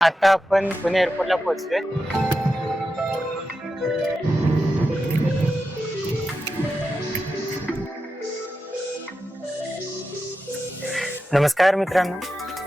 आता आपण पुणे एअरपोर्टला पोहोचलोय. नमस्कार मित्रांनो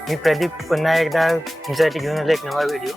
मी प्रदीप पुन्हा एकदा तुमच्यासाठी घेऊन आलो एक नवा video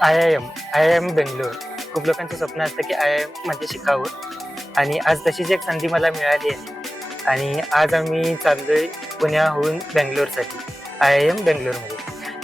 I I M I I M Bangalore. खूप लोकांचं स्वप्न असतं की आय आय एममध्ये शिकावं. आणि आज तशीच एक संधी मला मिळाली आहे. आणि आज आम्ही चाललोय पुण्याहून बेंगलोरसाठी. आय आय एम बेंगलोरमध्ये.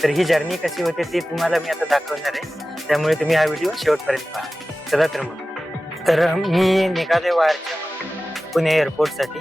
तर ही जर्नी कशी होते ती तुम्हाला मी आता दाखवणार आहे. त्यामुळे तुम्ही हा व्हिडिओ शेवटपर्यंत पहा. चला तर मग. तर मी निघालोय वारच्या पुणे एअरपोर्टसाठी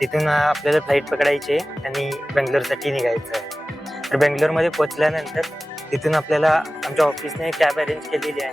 तिथून आपल्याला फ्लाईट पकडायची आहे आणि बेंगलोरसाठी निघायचं आहे. तर बेंगलोरमध्ये पोचल्यानंतर तिथून आपल्याला आमच्या ऑफिसने कॅब अरेंज केलेली आहे.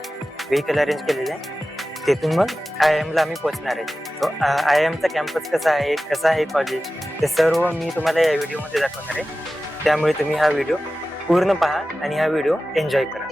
व्हेकल अरेंज केलेली आहे. तिथून मग आय एमला आम्ही पोहोचणार आहे. तो आय एमचा कॅम्पस कसा आहे कसा आहे कॉलेज ते सर्व मी तुम्हाला या व्हिडिओमध्ये दाखवणार आहे. त्यामुळे तुम्ही हा व्हिडिओ पूर्ण पहा आणि हा व्हिडिओ एन्जॉय करा.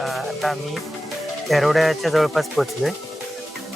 आता मी एरोड्याच्या जवळपास पोहोचलोय.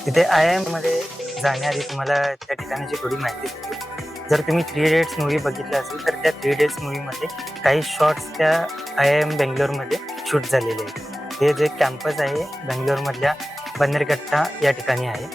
तिथे आय एममध्ये जाण्याआधी तुम्हाला त्या ठिकाणाची थोडी माहिती देतो. जर तुम्ही थ्री डेट्स मूवी बघितला असेल तर त्या थ्री डेट्स मूवीमध्ये काही शॉर्ट्स त्या आय आय एम बेंगलोरमध्ये शूट झालेले आहेत. हे जे कॅम्पस आहे बेंगलोरमधल्या बन्नेरकट्टा या ठिकाणी आहे.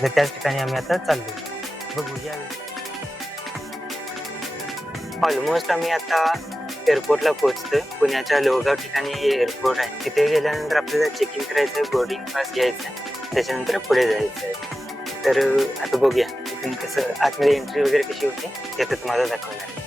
तर त्याच ठिकाणी आम्ही आता चाललो बघूया ऑलमोस्ट आम्ही आता एअरपोर्टला पोहोचतोय. पुण्याच्या लोहगाव ठिकाणी एअरपोर्ट आहे. तिथे गेल्यानंतर आपल्याला चेक इन करायचं आहे बोर्डिंग पास घ्यायचं आहे त्याच्यानंतर पुढे जायचं आहे तर आता बघूया. तिथून कसं आतमध्ये एंट्री वगैरे कशी होते ते आता तुम्हाला दाखवणार आहे.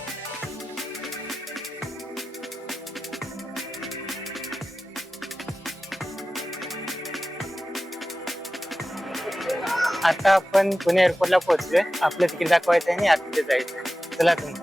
आता आपण पुणे एअरपोर्टला पोहोचलोय. आपलं तिकीट दाखवायचं आहे आणि आतमध्ये जायचं चला तुम्ही.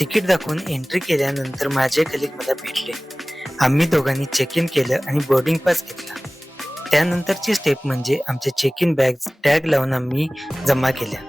तिकीट दाखवून एंट्री केल्यानंतर माझे कलिक मला भेटले. आम्ही दोघांनी चेक इन केलं आणि बोर्डिंग पास घेतला. त्यानंतरची स्टेप म्हणजे आमचे चेक इन बॅग टॅग लावून आम्ही जमा केल्या.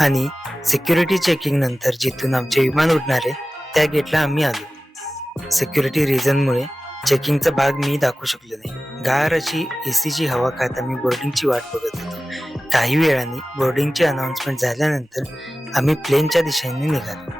आणि सिक्युरिटी चेकिंग नंतर जिथून आमचे विमान उडणार आहे त्या गेटला आम्ही आलो. सिक्युरिटी रिझनमुळे चेकिंगचा भाग मी दाखवू शकलो नाही. गार अशी एसीची हवा खात आम्ही बोर्डिंगची वाट बघत होतो. काही वेळाने बोर्डिंगची अनाउन्समेंट झाल्यानंतर आम्ही प्लेनच्या दिशेने निघालो.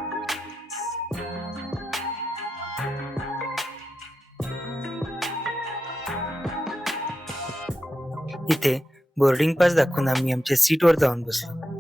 इथे बोर्डिंग पास दाखवून आम्ही आमच्या सीटवर जाऊन बसलो.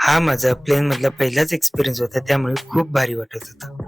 हा माझा प्लेन मधला पहिलाच एक्सपिरियन्स होता त्यामुळे खूप भारी वाटत होता.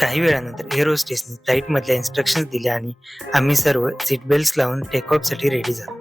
काही वेळानंतर एअर फ्लाईटमधल्या फ्लाईट मधल्या इन्स्ट्रक्शन दिल्या आणि आम्ही सर्व सीट बेल्ट लावून टेकसाठी रेडी झालो.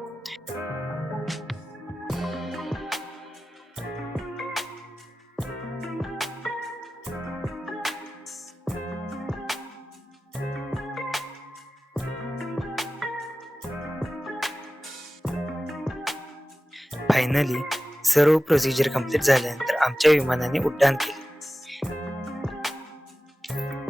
फायनली सर्व प्रोसिजर कंप्लीट झाल्यानंतर आमच्या विमानाने उड्डाण केले.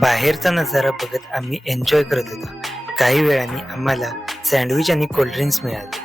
बाहेरचा नजारा बघत आम्ही एन्जॉय करत होतो. काही वेळाने आम्हाला सँडविच आणि कोल्ड्रिंक्स मिळाले.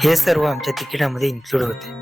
हे सर्व आमच्या तिकिटामध्ये इन्क्लूड होते.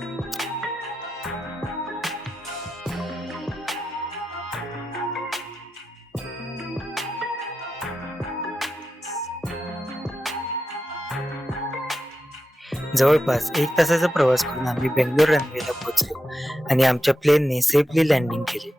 जवळपास एक तासाचा प्रवास करून आम्ही बेंगलोर रनवेला पोहोचलो आणि आमच्या प्लेनने सेफली लँडिंग केली.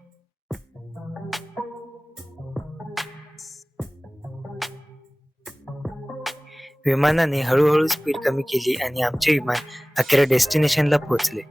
विमानाने हळूहळू स्पीड कमी केली आणि आमचे विमान अखेर डेस्टिनेशनला पोहोचले.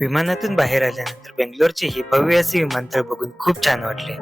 विमानातून बाहेर आल्यानंतर बेंगलोरचे हे भव्य असे विमानतळ बघून खूप छान वाटले.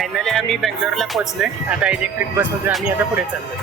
फायनली आम्ही बेंगलोरला पोहोचलोय. आता इलेक्ट्रिक बसमध्ये आम्ही आता पुढे चाललोय.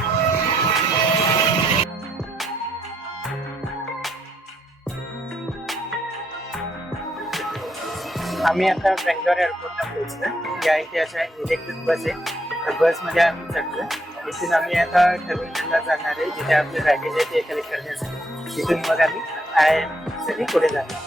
आम्ही आता बेंगलोर एअरपोर्टला पोहोचलोय. या इथे अशा इलेक्ट्रिक बस आहे. बसमध्ये आम्ही चढलो इथून आम्ही आता टर्मिनलला जाणार आहे जिथे आपले बॅगेज आहे ते कलेक्ट करण्यासाठी. तिथून मग आम्ही आय एमसाठी पुढे जाणार.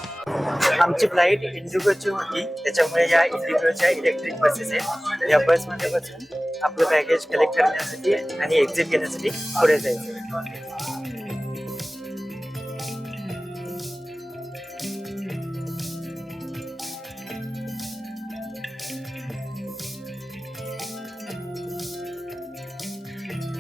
आमची फ्लाईट इंडिगोची होती. त्याच्यामुळे या इंडिगोच्या इलेक्ट्रिक बसेस आहेत. या बसमध्ये बसून आपलं बॅगेज कलेक्ट करण्यासाठी आणि एक्झिट घेण्यासाठी पुढे जायचं.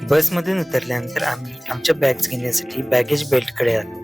बसमधून उतरल्यानंतर आम्ही आमच्या बॅग्स घेण्यासाठी बॅगेज बेल्टकडे आलो.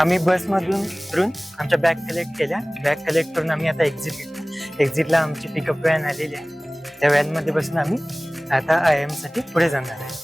आम्ही बसमधून उतरून आमच्या बॅग कलेक्ट केल्या. बॅग कलेक्ट करून आम्ही आता एक्झिट घेतली. एक्झिटला आमची पिकअप व्हॅन आलेली आहे. त्या व्हॅनमध्ये बसून आम्ही आता आय एमसाठी पुढे जाणार आहे.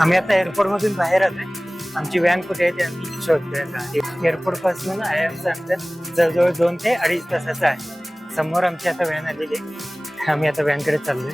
आम्ही आता एअरपोर्टमधून बाहेर आलो आहे आमची व्हॅन कुठे आहे ते आम्ही शोधतोय आता आय एमचं अंतर जवळजवळ दोन ते अडीच तासाचं आहे. समोर आमची आता व्हॅन आलेली आहे. आम्ही आता व्हॅनकडे चाललोय.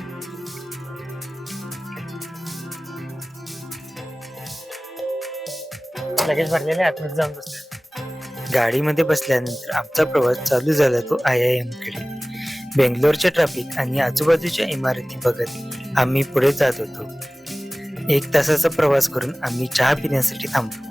लगेच भरलेले आतमध्ये जाऊन बसतोय गाडीमध्ये बसल्यानंतर आमचा प्रवास चालू झाला तो आय आय एमकडे. बेंगलोरचे ट्रॅफिक आणि आजूबाजूच्या इमारती बघत आम्ही पुढे जात होतो. एक तासाचा प्रवास करून आम्ही चहा पिण्यासाठी थांबलो.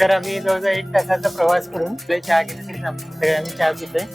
तर आम्ही जवळजवळ एक तासाचा प्रवास करून चहा घेण्यासाठी थांबलो. सगळे आम्ही चहा पितोय.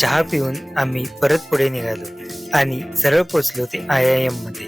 चहा पिऊन आम्ही परत पुढे निघालो आणि सरळ पोचलो ते आय आय एममध्ये.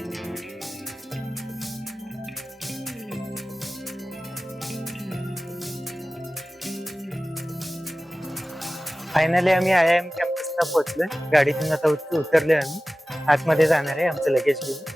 फायनली आम्ही आय आय एम कॅम्पसला पोहोचलोय. गाडीतून आता उत- उतरलोय आम्ही. आतमध्ये जाणार आहे आमचं लगेज घेऊन.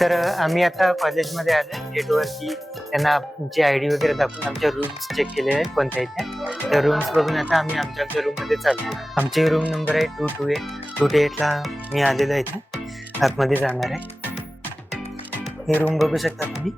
तर आम्ही आता कॉलेजमध्ये आलो गेटवरती त्यांना आमची आय डी वगैरे दाखवून आमच्या रूम्स चेक केले आहेत कोणत्या इथे त्या. रूम्स बघून आता आम्ही आमच्या आमच्या रूममध्ये चाललो आमची रूम नंबर आहे two two eight two two एटला मी आलेलो आहे इथे. आतमध्ये जाणार आहे. ही रूम बघू शकता तुम्ही.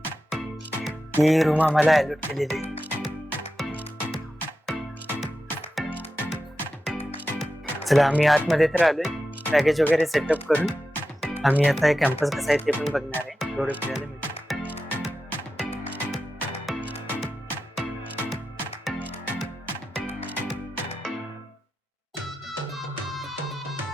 ही रूम आम्हाला अलॉट केलेली आहे. चला आम्ही आतमध्ये तर आलोय. बॅगेज वगैरे सेटअप करून आम्ही आता कॅम्पस कसा आहे ते पण बघणार आहे. थोडं फिरायला मिळतं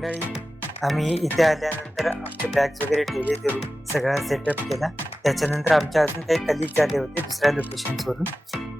मंडळी आम्ही इथे आल्यानंतर आमचे बॅग्स वगैरे ठेवले देऊन सगळा सेटअप केला. त्याच्यानंतर आमच्या अजून काही कलिक झाले होते दुसऱ्या लोकेशन्सवरून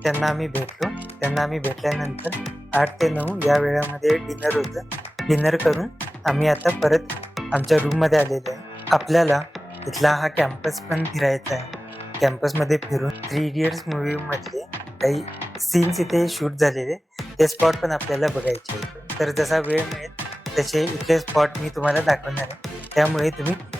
त्यांना आम्ही भेटलो. त्यांना आम्ही भेटल्यानंतर आठ ते नऊ या वेळामध्ये डिनर होतं. डिनर करून आम्ही आता परत आमच्या रूममध्ये आलेलो आहे. आपल्याला इथला हा कॅम्पस पण फिरायचा आहे. कॅम्पसमध्ये फिरून थ्री इडियट्स मूवीमधले काही सीन्स इथे शूट झालेले ते स्पॉट पण आपल्याला बघायचे तर जसा वेळ मिळेल तसे इथले स्पॉट मी तुम्हाला दाखवणार आहे. त्यामुळे तुम्ही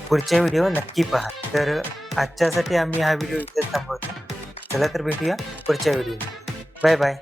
पुढचे व्हिडिओ नक्की पहा. तर आजच्यासाठी आम्ही हा व्हिडिओ इथेच थांबवतो. चला तर भेटूया पुढच्या व्हिडिओ बाय बाय